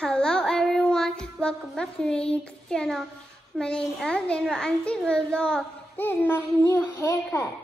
Hello everyone, welcome back to my YouTube channel. My name is Alexandra, I'm six years old. This is my new haircut.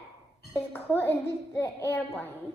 It's cool and this is the airplane.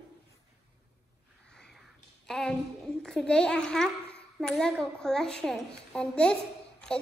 And today I have my Lego collection and this is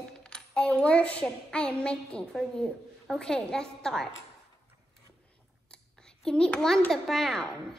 a warship I am making for you. Okay, let's start. You need one the brown.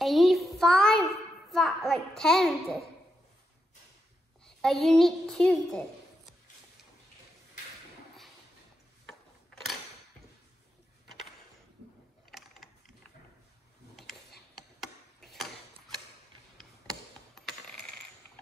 And you need five, five like ten of this. Uh, you need two of this.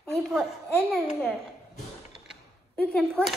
And you put in over here. You can put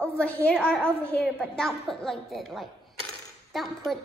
over here or over here, but don't put like this, like don't put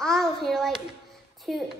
all of here, like to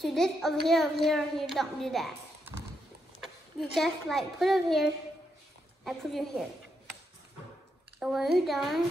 to this over here, over here, over here. Don't do that. You just like put over here and put it here. And when you're done,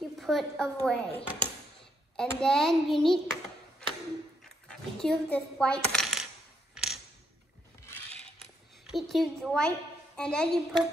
you put away. And then you need to use this white. You choose the white, and then you put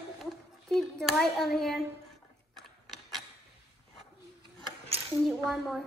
the white over here. And you one more.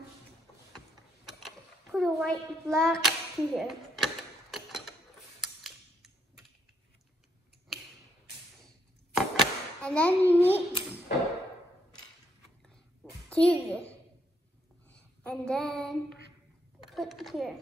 Put a white black to here. And then you need to this. And then put here.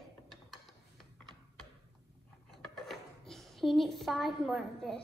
You need five more of this.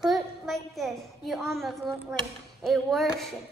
Put like this. You almost look like a warship,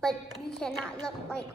but you cannot look like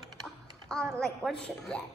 uh, like warship yet.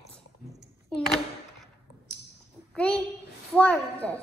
You need three, four of this.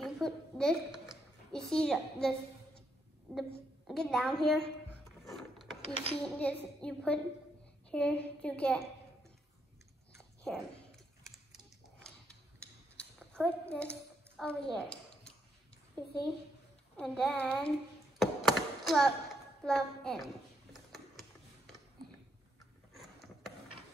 You put this. You see the, this. The get down here. You see this. You put here to get here. Put this over here. You see and then plug, plug in.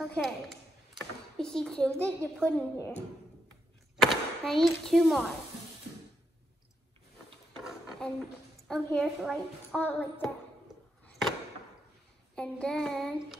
Okay, you see two that you put in here. I need two more. And over here, like all like that. And then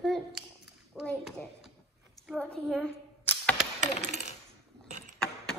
put like this. Put here.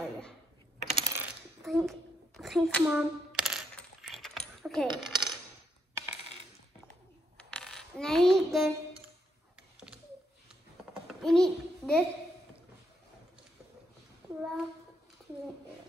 Yeah. Thank, thanks, mom. Okay. Now you need this. You need this. Left to here.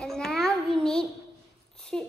And now you need two,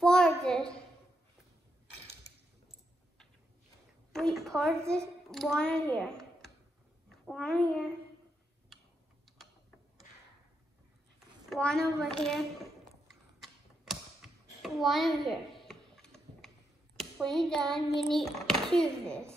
four of this. Pour this one here, one here, one over here, one over here. When you're done, you need two of this.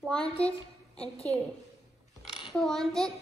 One this and two. Who wants it?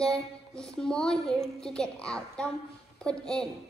The, the small here to get out. Don't put in.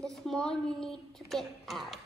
The small you need to get out.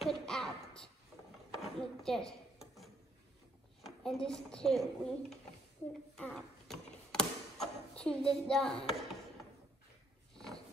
Put out. Like this. And this too. We put out. To this done.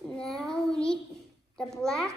Now we need the black.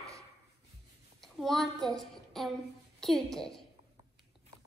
Want this and choose this.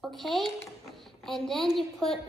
Okay? And then you put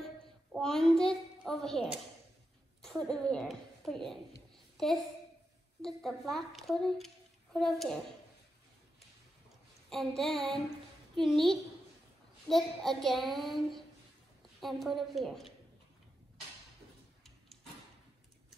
one this over here. Put over here. Put it in. This, this the black put it, Put over here. And then you need this again and put over here.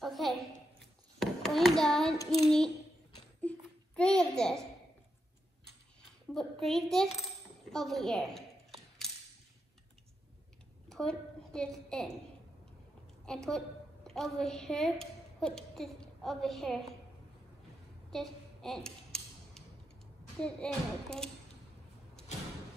Okay. When you're done, you need three of this. Put three of this over here. Put this in. And put over here, put this over here. This in. This in, okay?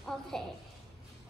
Okay.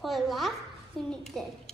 For last, we need this.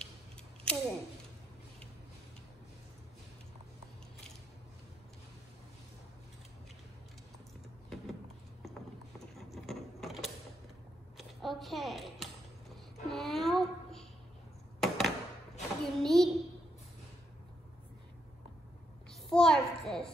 Okay. Now you need four of this.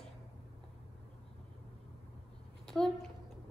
Put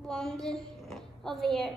one over here.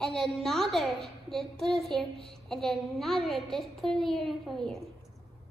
And another, just put it here. And then another, just put it here and put here.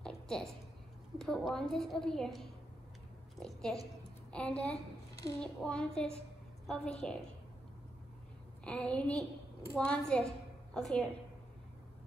Like this. Put one this over here. Like this. And then you need one this over here. And you need one this over here.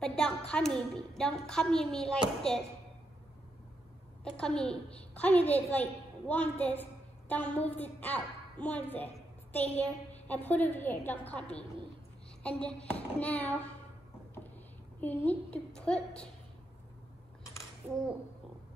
But don't copy me. Don't copy me like this. Don't copy me. Copy this like one this. Don't move it out. More this. Stay here and put it here. Don't copy me. And now you need to put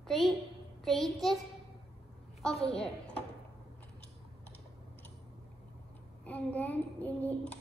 three, three this over here. And then you need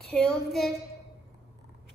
two of this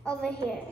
over here.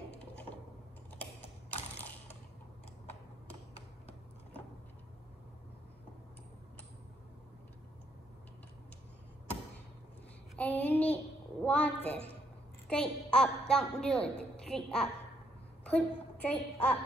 And you need want this straight up, don't do it straight up. Put straight up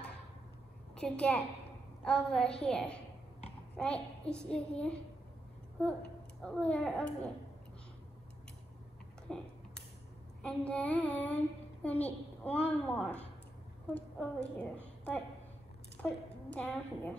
to get over here. Right? You see here? Put over here, over. Okay. And then you need one more. Put over here. But put down here.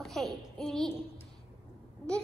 Okay, you need this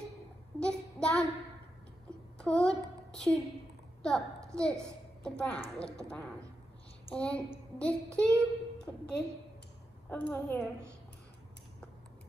this down put to the this the brown like the brown. And then this two put this over here.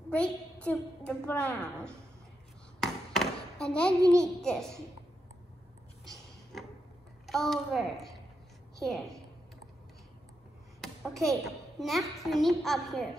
Right to the brown. And then you need this over here. Okay, next you need up here.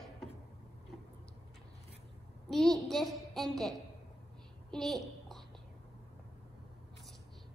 You need this and this. Need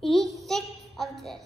you need six of this.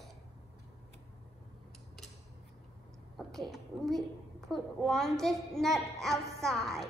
Okay, we put one this not outside.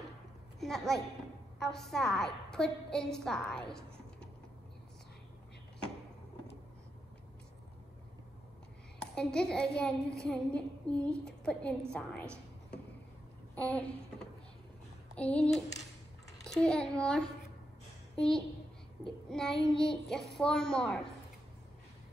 Not like outside. Put inside. And this again, you can you need to put inside. And and you need two and more. You need, now you need just four more.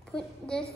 Put this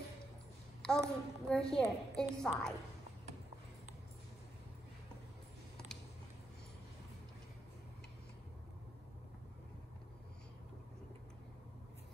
over here inside.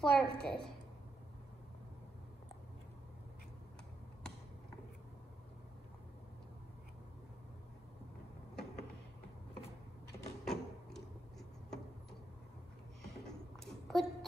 Four of this.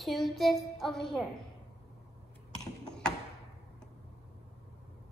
Two this over here.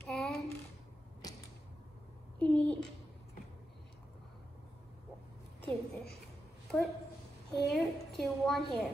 And you need two this. Put here to one here.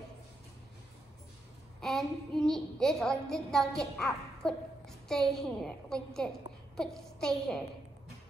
And you need this like this, don't get out. Put stay here, like this. Put stay here.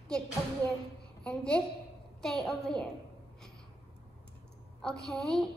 Get over here. And this stay over here. Okay?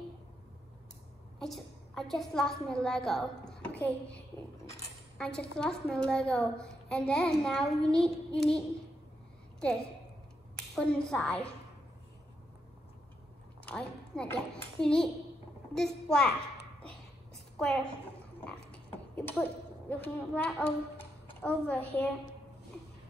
I just, I just lost my Lego. Okay, I just lost my Lego. And then now you need, you need this. Put inside. I, not yet. You need this black square. You put the black over, over here.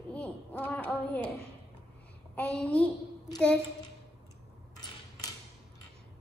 You want over here. And you need this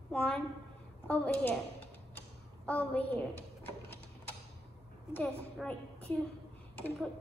one over here over here. This right two to put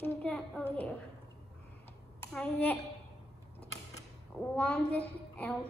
do that over here. I get one this and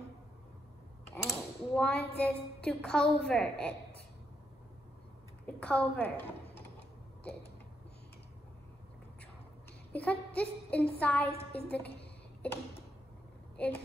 and one this to cover it. To cover this. because this inside is the it is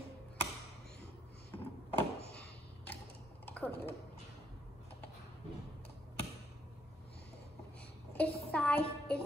its size is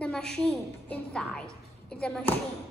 the machine inside. It's a machine.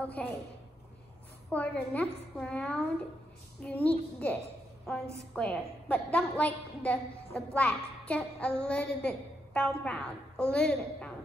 Okay. For the next round you need this on square. But don't like the the black. Just a little bit brown brown. A little bit brown.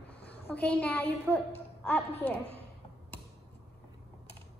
Okay now you put up here.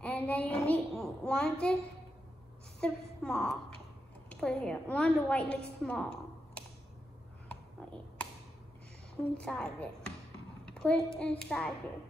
And then you need one this small. Put here. One the white looks small inside it put it inside here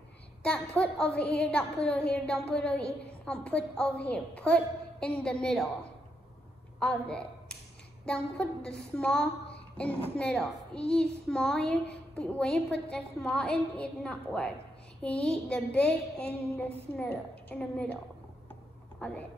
don't put over here don't put over here don't put over here don't put over here put in the middle of it don't put the small in the middle. You need small here, but when you put the small in, it not work. You need the big in the middle, in the middle of it.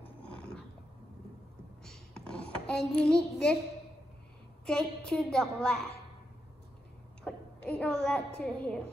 And you need this straight to the left. Your left to here.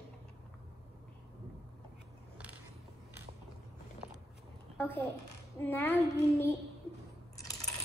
Okay, now you need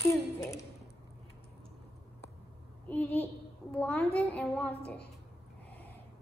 to this. You need wanted and wanted.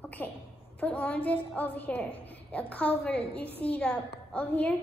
Okay, put wanted over here. The cover, you see the over here?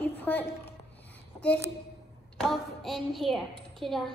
You put this up in here to the,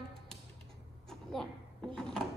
the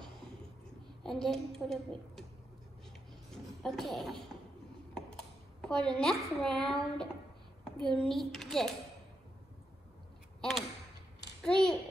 and then put it, okay. For the next round, you need this. And three,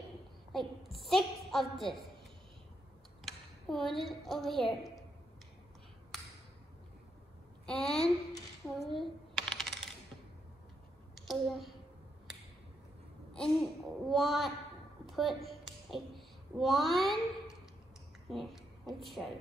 like six of this one over here. And over, over and one put like one yeah, let's show you.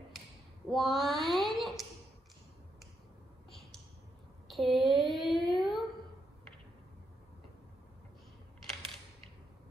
One two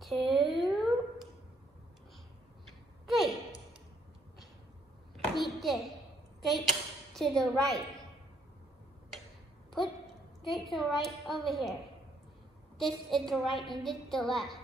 two three Read this. Straight to the right. Put straight to the right over here. This is the right and this the left.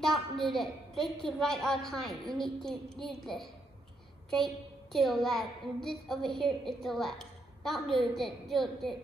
Don't do this. Straight to the right all time. You need to do this. Straight to the left. And this over here is the left. Don't do this. Do this.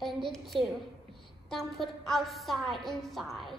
And this too. Don't put outside, inside.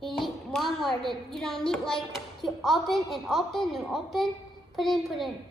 You need one more. You don't need like to open and open and open. Put in, put in.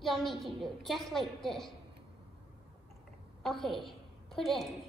You don't need to do just like this. Okay, put in.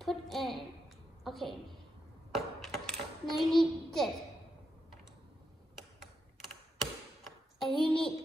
Put in. Okay. Now you need this. And you need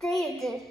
three of this.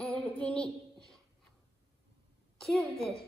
And you need two of this.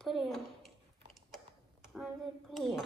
Put here. On the here.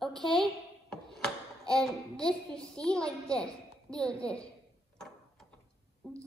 Okay? And this you see like this. Do this.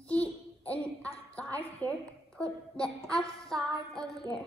See and outside here. Put the outside over here.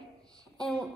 And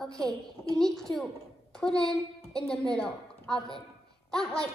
okay, you need to put in in the middle of it. Don't like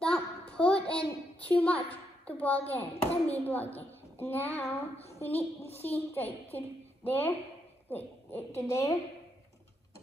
don't put in too much to plug in. Let me plug in. Now we need to see straight to there, to there,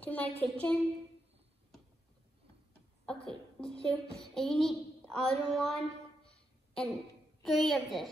to my kitchen. Okay, two, and you need other one and three of this.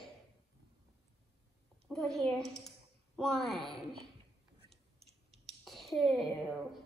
Put here, one, two.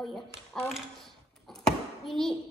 Oh yeah. Um, you need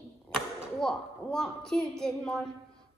what? One, two, then more.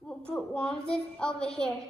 We'll put one of this over here,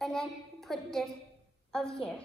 and then put this over here.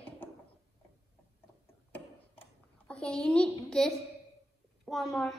Okay, you need this one more,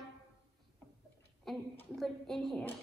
and put in here.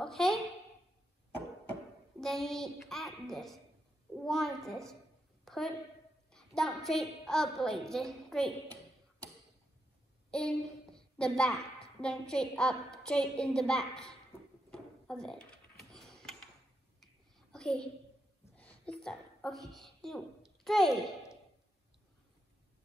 Okay. Then you add this. One of this. Put Don't straight up uh, like this, straight in the back. Don't straight up, straight in the back of it. Okay, let's start. Okay, do straight.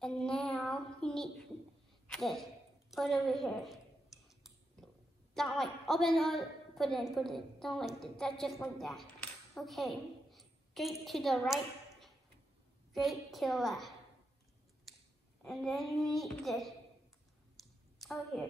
And now you need this. Put over here. Don't like open or put it, put it. Don't like this. That's just like that. Okay. Straight to the right. Straight to left. And then you need this. Oh, here.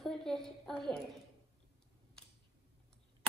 Put this over here.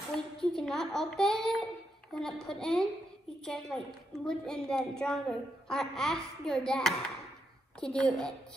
When you cannot open it, gonna put in, you just like put in that stronger or ask your dad to do it.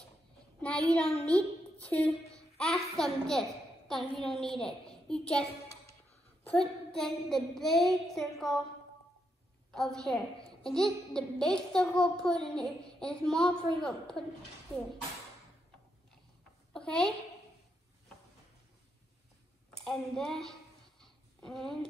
Now you don't need to ask them this. No, you don't need it. You just put then the big circle of here. And this the big circle put in here and small circle put here. Okay? And then and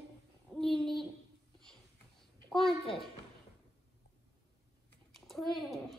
you need quantities. Put it here.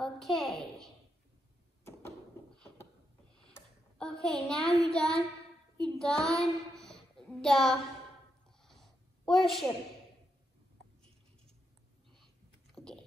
Okay. Okay, now you're done done the warship. Okay.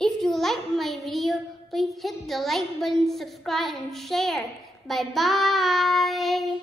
If you like my video, please hit the like button, subscribe, and share. Bye bye.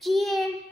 Cheers.